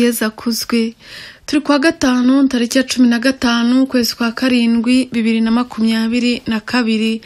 Yezu akuzwe turi kuwa gatanu tariki ya cumi na gatanu ukwezi kwa karindwi bibiri na makumyabiri na kabiri.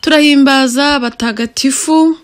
Turahimbaza batagatifu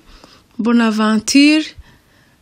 bonaventure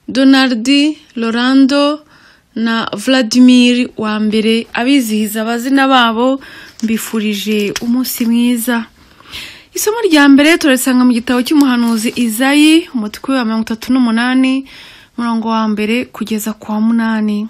donaldi lorando na vladimir wa mbere. Abizihiza abazina babo mbifurije umunsi mwiza. Isomo rya mbere turarisanga mu gitabo cy'umuhanuzi izayi umutwe wa mirongo itatu n'umunani umurongo wa mbere kugeza ku wa munani.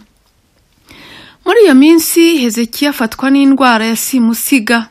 Muri iyo minsi hezekiya afatwa n'indwara ya simusiga.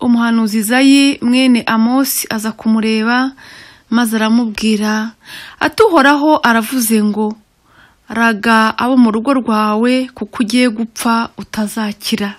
Umuhanuzi izayi mwene amosi aza kumureba maze aramubwira atuhoraho aravuze ngo raga abo mu rugo rwawe kuko ugiye gupfa utazakira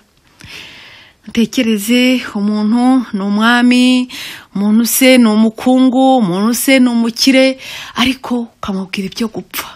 ntekereze umuntu ni umwami umuntu se ni umukungu umuntu se ni umukire ariko ukamubwira ibyo gupfa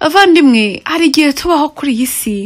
avandimwe hari igihe tubaho kuri iyi si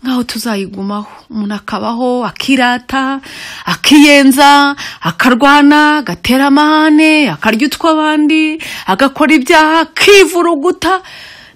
nk'aho tuzayigumaho. Umuntu akabaho akirata akiyenza akarwana agatera amahane akarya utw'abandi agakora ibyaha akivuruguta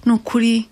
ni ukuri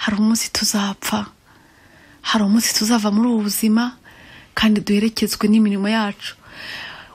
hari umunsi tuzapfa. Hari umunsi tuzava muri ubu buzima kandi duherekezwe n'imirimo yacu.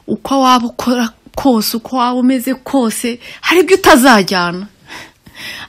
Uko waba ukora kose uko waba umeze kose hari ibyo utazajyana.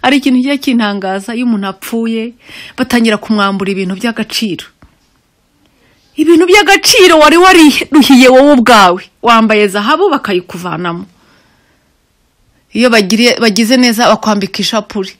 Hari ikintu kijya kintangaza iyo umuntu apfuye batangira kumwambura ibintu by'agaciro. Ibintu by'agaciro wari wariruhiye wowe ubwawe. Wambaye zahabu bakayikuvanamo. Iyo bagize neza bakwambika ishapure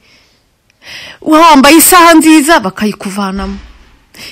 wambaye isaha nziza bakayikuvanamo.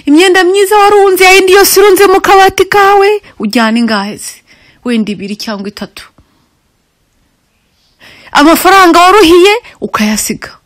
Imyenda myiza warunze yindi yose irunze mu kabati kawe ujyana ingahe se? Wenda ibiri cyangwa itatu. Amafaranga waruhiye ukayasiga.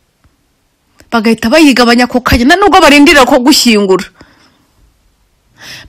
Bagahita bayigabanya ku kagenda nubwo barindira ko gushyingura.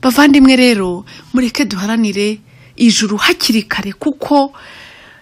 Bavandimwe rero mureke duharanire ijuru hakiri kare kuko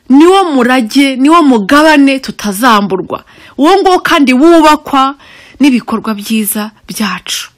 niwo murage niwo mugabane tutazamburwa. Uwo nguwo kandi wubakwa n'ibikorwa byiza byacu.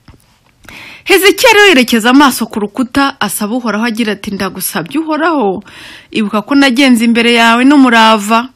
Hezekiya rero yerekeza amaso ku rukuta asaba uhoraho agira ati ndagusabye uhoraho ibuka ko nagenze imbere yawe n'umurava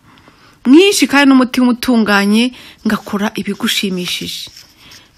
mwinshi kandi n'umutima utunganye ngakora ibigushimishije.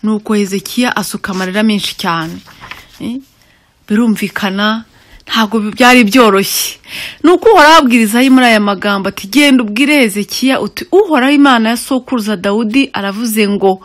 Nuko hezekiya asuka amarira menshi cyane. Birumvikana ntabwo byari byoroshye. Ni uko uhoraho abwirizaho muri aya magambo ati genda ubwire hezekiya uti uhoraho imana ya sokuruza dawudi aravuze ngo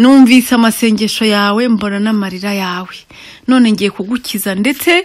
numvise amasengesho yawe mbona n'amarira yawe. None ngiye kugukiza ndetse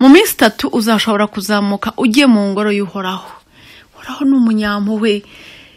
mu minsi itatu uzashobora kuzamuka ujye mu ngoro y'uhoraho. Uhoraho ni umunyampuhwe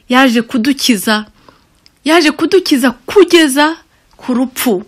yaje kudukiza yaje kudukiza kugeza ku rupfu.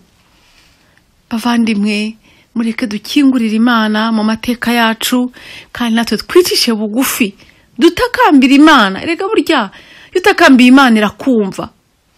Bavandimwe mureke dukingurire imana mu mateka yacu kandi natwe twicishe bugufi. Dutakambira imana. Reka burya iyo utakambiye imana irakumva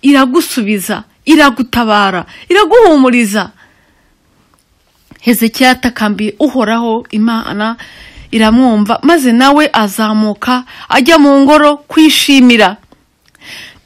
iragusubiza. Iragutabara iraguhumuriza. Hezekiya yatakambiye uhoraho imana iramwumva maze nawe azamuka ajya mu ngoro kwishimira.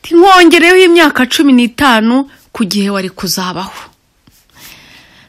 Ntimwongereho imyaka cumi n'itanu ku gihe wari kuzabaho.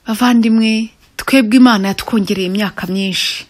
Bavandimwe twebwe imana yatwongereye imyaka myinshi.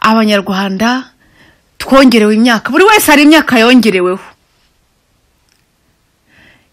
Abanyarwanda twongerewe imyaka. Buri wese hari imyaka yongereweho.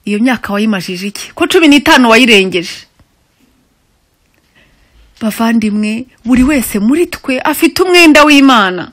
Iyo myaka wayimajije iki? Ko cumi n'itanu wayirengeje. Bavandimwe buri wese muri twe afite umwenda w'imana.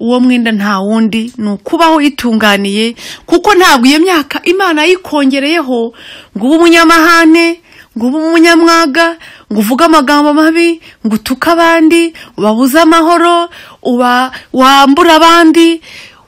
Uwo mwenda nta wundi ni ukubaho yitunganiye kuko ntabwo iyo myaka imana yikongereyeho ngo ube umunyamahane ngo ube umunyamwaga ngo uvuge amagambo mabi ngo utuke abandi ubabuze amahoro wambura abandi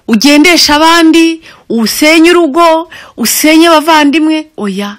ugendesha abandi usenye urugo usenye abavandimwe. Oya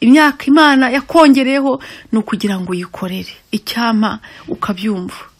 imyaka imana yakongereyeho ni ukugira ngo uyikorere. Icyama ukabyumva.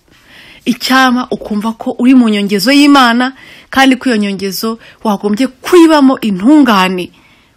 Icyama ukumva ko uri mu nyongezo y'imana kandi ko iyo nyongezo wagombye kwibamo intungane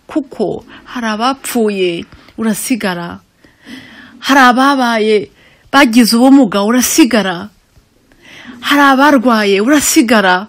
kuko hari abapfuye urasigara. Hari ababaye bagize ubumuga urasigara. Hari abarwaye urasigara.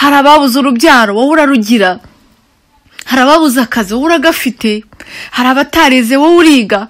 Hari ababuze urubyaro wowe urarugira. Hari ababuze akazi wowe uragafite. Hari abatarize wowe uriga.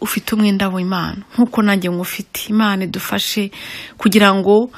Ufite umwenda w'imana. Nk'uko nanjye ngufite. Imana idufashe kugira ngo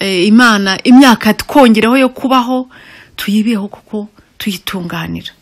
imana imyaka twongereho yo kubaho tuyibeho kuko tuyitunganira.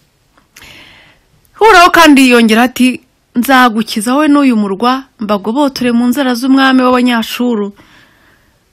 Uhoraho kandi yongera ati nzagukiza wowe n'uyu murwa mbagobotore mu nzara z'umwami w'abanyashuru.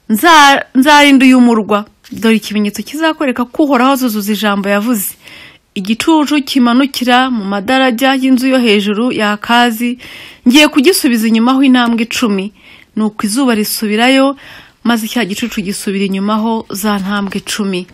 Nza- nzarinda uyu murwa. Dore ikimenyetso kizakwereka ko uhoraho azuzuza ijambo yavuze. Igicucu kimanukira mu madarajya y'inzu yo hejuru ya akazi ngiye kugisubiza inyumaho intambwe icumi. Nuko izuba risubirayo maze cya gicucu gisubira inyumaho za ntambwe icumi.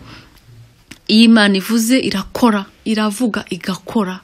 Iyo imana ivuze irakora iravuga igakora.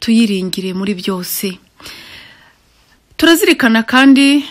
Tuyiringire muri byose. Turazirikana kandi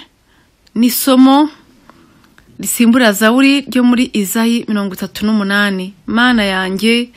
n'isomo risimbura zaburi ryo muri izayi mirongo itatu n'umunani. Mana yanjye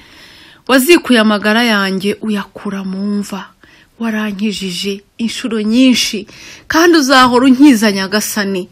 wazikuye amagara yanjye uyakura mu mva. Warankijije inshuro nyinshi kandi uzahora unkiza nyagasani.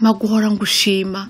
Maguhora ngushima.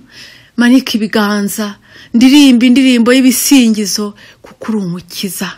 Manika ibiganza ndirimba indirimbo y'ibisingizo kuko uri umukiza.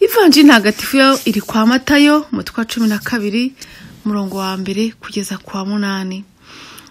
Ivanjiri ntagatifu yo iri kwa matayo umutwe wa cumi na kabiri umurongo wa mbere kugeza ku wa munani.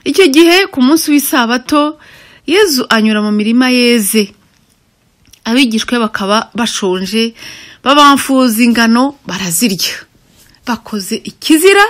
Icyo gihe ku munsi w'isabato yezu anyura mu mirima yeze. Abigishwa be bakaba bashonje babamfuza ingano barazirya. Bakoze ikizira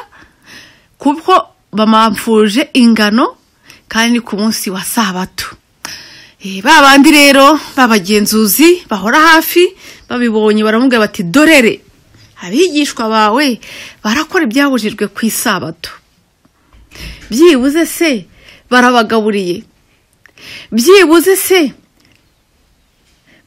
kuko bamamfuje ingano kandi ku munsi wa sabato. Eh, ba bandi rero b'abagenzuzi bahora hafi babibonye baramubwira bati dorere. Abigishwa bawe barakora ibyabujijwe ku isabato. Byibuze se barabagaburiye. Byibuze se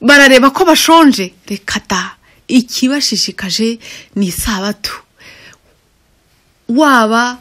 barareba ko bashonje. Reka da ikibashishikaje ni isabato waba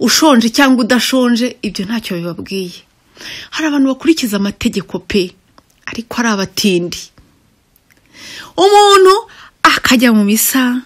ushonje cyangwa udashonje ibyo ntacyo bibabwiye. Hari abantu bakurikiza amategeko pe ariko ari abatindi. Umuntu akajya mu misa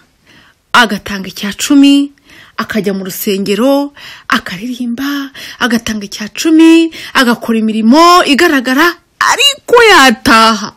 agatanga icya cumi akajya mu rusengero akaririmba agatanga icya cumi agakora imirimo igaragara ariko yataha.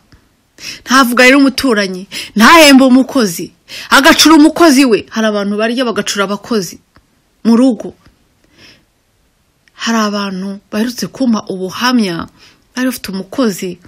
Ntavuga rero umuturanyi ntahembe umukozi. Agacura umukozi we. Hari abantu barya bagacura abakozi mu rugo. Hari abantu baherutse kumpa ubuhamya bari bafite umukozi.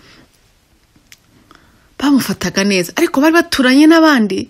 Bamufataga neza. Ariko bari baturanye n'abandi.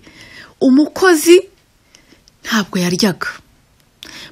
Umukozi ntabwo yaryaga.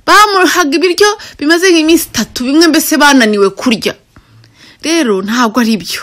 Bamuhaga ibiryo bimaze nk'iminsi itatu bimwe mbese bananiwe kurya. Rero ntabwo ari byo.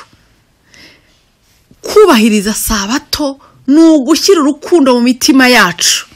Kubahiriza sabato ni ugushyira urukundo mu mitima yacu.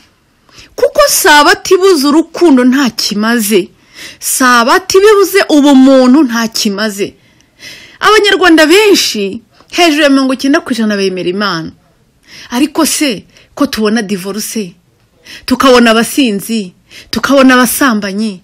Kuko sabato ibuze urukundo nta kimaze. Sabato ibibuze ubumuntu nta kimaze. Abanyarwanda benshi hejuru ya mirongo icyenda ku ijana bemera imana. Ariko se ko tubona divorce? Tukabona abasinzi tukabona abasambanyi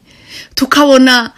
tukabona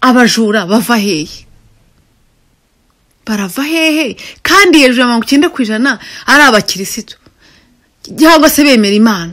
abajura bava hehe. Barava hehe. Kandi hejuru ya mirongo icyenda ku ijana ari abakirisitu. Cyangwa se bemera imana.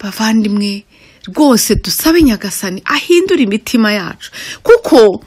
Bavandimwe rwose dusabe nyagasani ahindura imitima yacu. Kuko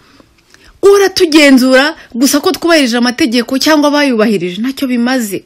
uhora tugenzura gusa ko twubahirije amategeko cyangwa abayubahirije ntacyo bimaze.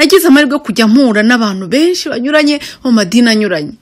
Nagize amahirwe yo kujya mpura n'abantu benshi banyuranye mu madini anyuranye.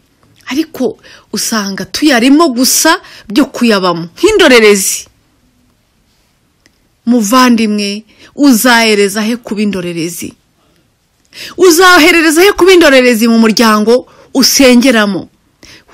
Ariko usanga tuyarimo gusa byo kuyabamo. Nk'indorerezi. Muvandimwe uzahereza he kuba indorerezi? Uzahereza he kuba indorerezi mu muryango usengeramo?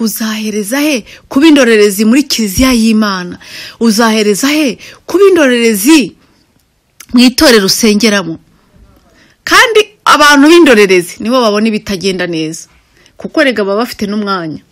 Uzahereza he kuba indorerezi muri kiliziya y'imana? Uzahereza he kuba indorerezi mu itorero usengeramo? Kandi abantu b'indorerezi nibo babona ibitagenda neza. Kuko rega baba bafite n'umwanya.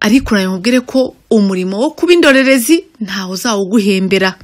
Ariko mubwire ko umurimo wo kuba indorerezi ntawe uzawuguhembera.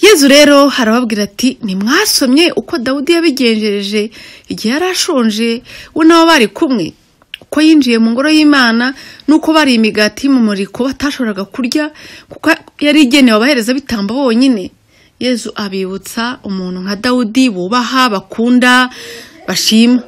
Yezu rero harababwira ati ntimwasomye uko dawudi yabigenjereje igihe yari ashonje we nabo bari kumwe. Uko yinjiye mu ngoro y'imana n'uko bari imigati y'umumuriko batashoboraga kurya kuko yari igenewe abaherezabitambo bonyine. Yezu abibutsa umuntu nka dawudi bubaha bakunda bashima.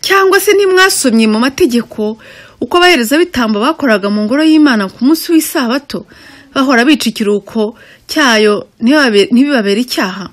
Cyangwa se ntimwasomye mu mategeko uko abaherezabitambo bakoraga mu ngoro y'imana ku munsi w'isabato bahora bica ikiruhuko cyayo ntibibabere icyaha.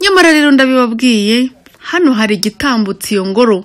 Nyamara rero ndabibabwiye hano hari igitambutse iyo ngoro.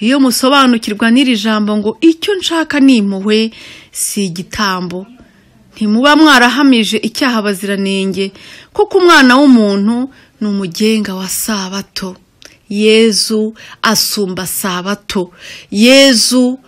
Iyo musobanukirwa n'iri jambo ngo icyo nshaka ni impuhwe si igitambo. Ntimuba mwarahamije icyaha abaziranenge kuko umwana w'umuntu ni umugenga wa sabato. Yezu asumba sabato. Yezu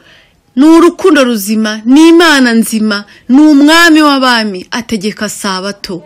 ni urukundo ruzima ni imana nzima ni umwami w'abami ategeka sabato.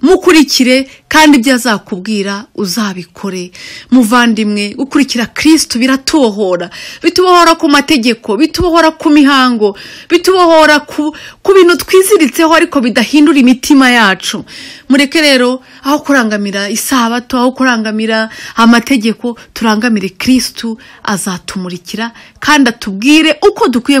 Mukurikire kandi ibyo azakubwira uzabikore. Muvandimwe gukurikira kirisitu biratubohora. Bitubohora ku mategeko bitubohora ku mihango bitubohora ku bintu twiziritseho ariko bidahindura imitima yacu. Mureke rero aho kurangamira isabato aho kurangamira amategeko turangamire kirisitu azatumurikira kandi atubwire uko dukwiye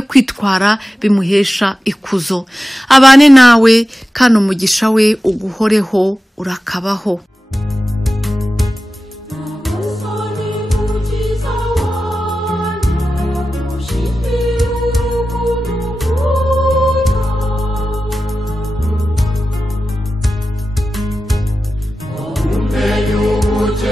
kwitwara bimuhesha ikuzo. Abane nawe kandi umugisha we uguhoreho urakabaho.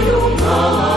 拥抱